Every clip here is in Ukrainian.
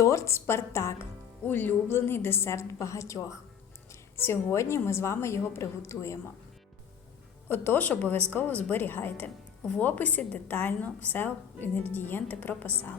Торт Спартак улюблений десерт багатьох. Сьогодні ми з вами його приготуємо. Отож, обов'язково зберігайте. В описі детально все інгредієнти прописала.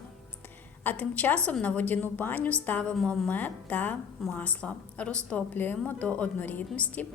А тим часом на водяну баню ставимо мед та масло. Розтоплюємо до однорідності,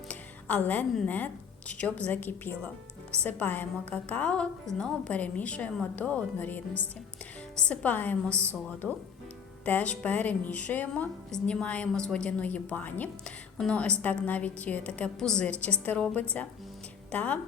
але не щоб закипіло. Всипаємо какао, знову перемішуємо до однорідності. Всипаємо соду, теж перемішуємо, знімаємо з водяної бані. Воно ось так навіть е, таке пузирчасте робиться. Та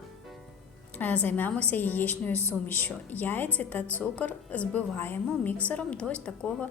е, займемося яєчною сумішю. Яйці та цукор збиваємо міксером до ось такого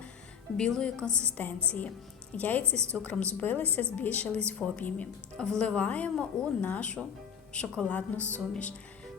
білої консистенції. Яйці з цукром збилися, збільшились в об'ємі. Вливаємо у нашу шоколадну суміш.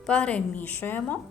Перемішуємо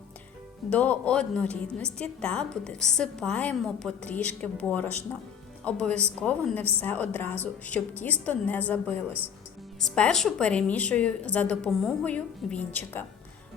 до однорідності та буде всипаємо потрішки борошна. Обов'язково не все одразу, щоб тісто не забилось. Спершу перемішую за допомогою вінчика.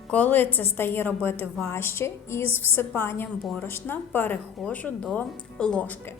Коли це стає робити важче із всипанням борошна, переходжу до ложки.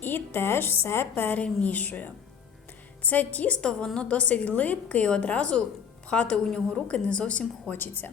І теж все перемішую. Це тісто воно досить липке і одразу пхати у нього руки не зовсім хочеться.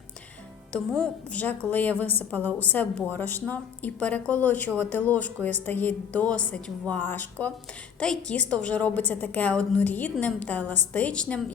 Тому, вже коли я висипала усе борошно і переколочувати ложкою стає досить важко, та й тісто вже робиться таке однорідним та еластичним,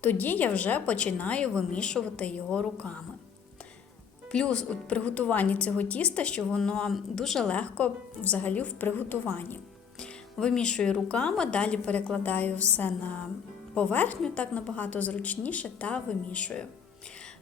тоді я вже починаю вимішувати його руками. Плюс у приготуванні цього тіста, що воно дуже легко взагалі в приготуванні. Вимішую руками, далі перекладаю все на поверхню, так набагато зручніше, та вимішую.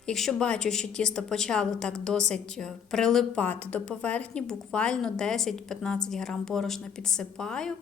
Якщо бачу, що тісто почало так досить е, прилипати до поверхні, буквально 10-15 грам борошна підсипаю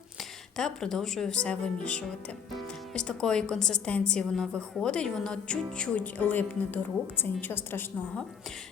та продовжую все вимішувати. Ось такої консистенції воно виходить, воно чуть-чуть липне до рук, це нічого страшного.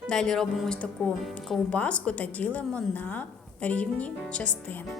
Далі робимо ось таку ковбаску та ділимо на рівні частини.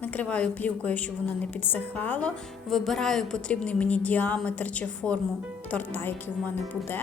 Накриваю плівкою, щоб воно не підсихало. Вибираю потрібний мені діаметр чи форму торта, який в мене буде,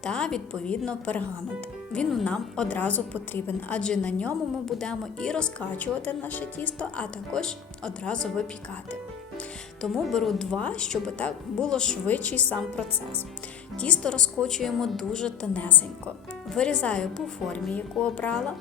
та відповідно пергамент. Він нам одразу потрібен, адже на ньому ми будемо і розкачувати наше тісто, а також одразу випікати. Тому беру два, щоб так було швидший сам процес. Тісто розкочуємо дуже тонесенько. Вирізаю по формі, яку обрала.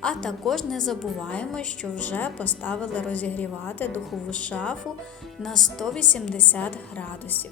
А також не забуваємо, що вже поставили розігрівати духову шафу на 180 градусів.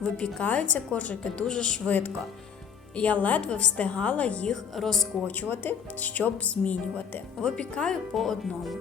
Випікаються коржики дуже швидко. Я ледве встигала їх розкочувати, щоб змінювати. Випікаю по одному.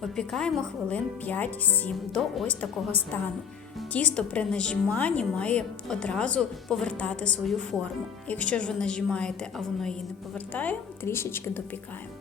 Випікаємо хвилин 5-7 до ось такого стану. Тісто при нажиманні має одразу повертати свою форму. Якщо ж ви нажимаєте, а воно її не повертає, трішечки допікаємо.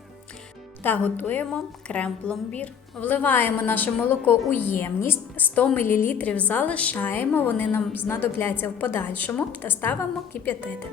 Та готуємо крем-пломбір. Вливаємо наше молоко у ємність, 100 мл залишаємо, вони нам знадобляться в подальшому та ставимо кип'ятити.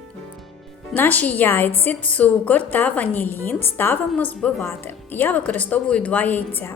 Наші яйці, цукор та ванілін ставимо збивати. Я використовую два яйця.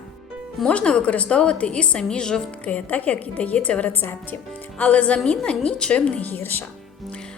Можна використовувати і самі жовтки, так як і дається в рецепті, але заміна нічим не гірша.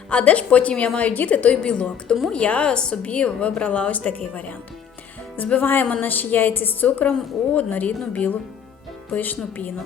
А де ж потім я маю діти той білок, тому я собі вибрала ось такий варіант. Збиваємо наші яйці з цукром у однорідну білу пишну піну.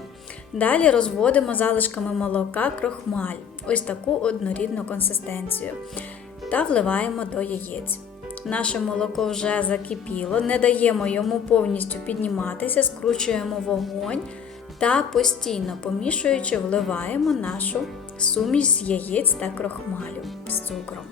Далі розводимо залишками молока крохмаль, ось таку однорідну консистенцію. Та вливаємо до яєць. Наше молоко вже закипіло, не даємо йому повністю підніматися, скручуємо вогонь та постійно помішуючи, вливаємо нашу суміш з яєць та крохмалю з цукром.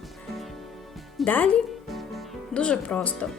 Далі дуже просто.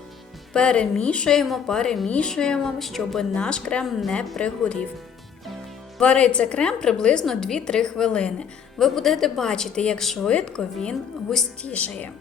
Перемішуємо, перемішуємо, щоб наш крем не пригорів. Вариться крем приблизно 2-3 хвилини. Ви будете бачити, як швидко він густішає.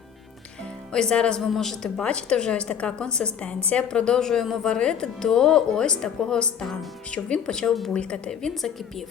Ось зараз ви можете бачити вже ось така консистенція. Продовжуємо варити до ось такого стану, щоб він почав булькати, він закипів.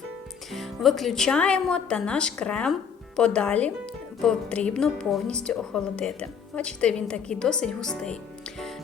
Виключаємо та наш крем подалі потрібно повністю охолодити. Бачите, він такий досить густий.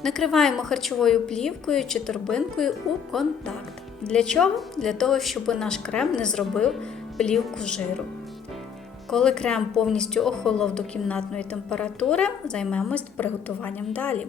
Накриваємо харчовою плівкою чи торбинкою у контакт. Для чого? Для того, щоб наш крем не зробив плівку жиру. Коли крем повністю охолов до кімнатної температури, займемось приготуванням далі.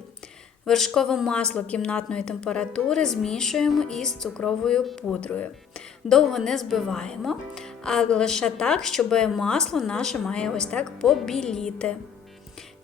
Вершкове масло кімнатної температури змішуємо із цукровою пудрою. Довго не збиваємо, а лише так, щоб масло наше має ось так побіліти.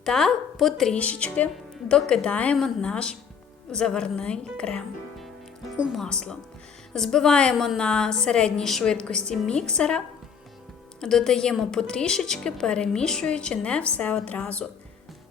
Та потрішечки докидаємо наш заварний крем у масло. Збиваємо на середній швидкості міксера, додаємо потрішечки, перемішуючи не все одразу.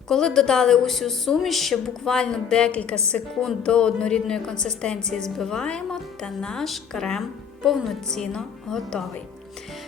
Коли додали усю суміш, ще буквально декілька секунд до однорідної консистенції збиваємо, та наш крем повноцінно готовий.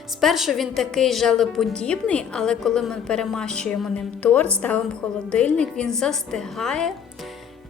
Спершу він такий желеподібний, але коли ми перемащуємо ним торт, ставимо в холодильник, він застигає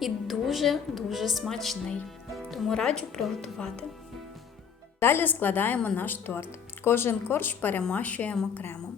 і дуже-дуже смачний. Тому раджу приготувати. Далі складаємо наш торт. Кожен корж перемащуємо кремом.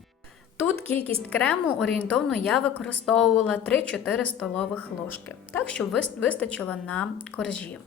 Тут кількість крему орієнтовно я використовувала 3-4 столових ложки, так щоб вистачило на коржі.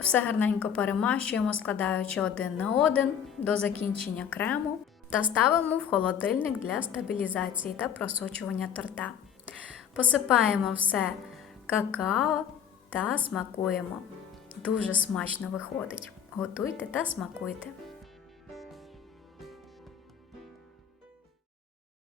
Все гарненько перемащуємо, складаючи один на один до закінчення крему та ставимо в холодильник для стабілізації та просочування торта. Посипаємо все какао та смакуємо. Дуже смачно виходить. Готуйте та смакуйте.